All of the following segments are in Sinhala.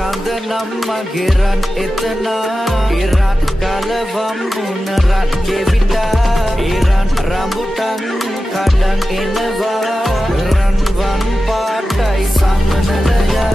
කඳ නම් මගෙරන් එතනා. ඉරන් කලවම් මුණරන් කෙවිටා ඉරන් රඹුටන් කඩන් එනවා. රන්වන් පාටයි සමනලයා.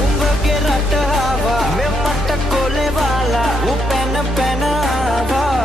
උඹගේ රටහාවා මෙමට කොලෙවාලා. උපැන පැනවා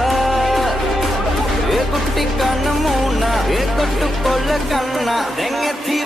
ඒකුට්ටි කන්න මූුණ. ඒකොට්ටු කොල්ල කන්න දැන් ඇති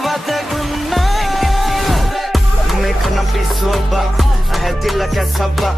sober I had the like a sabba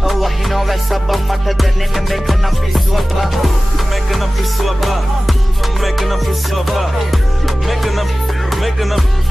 Oh, I know I sabba Mata then in the making Making Making making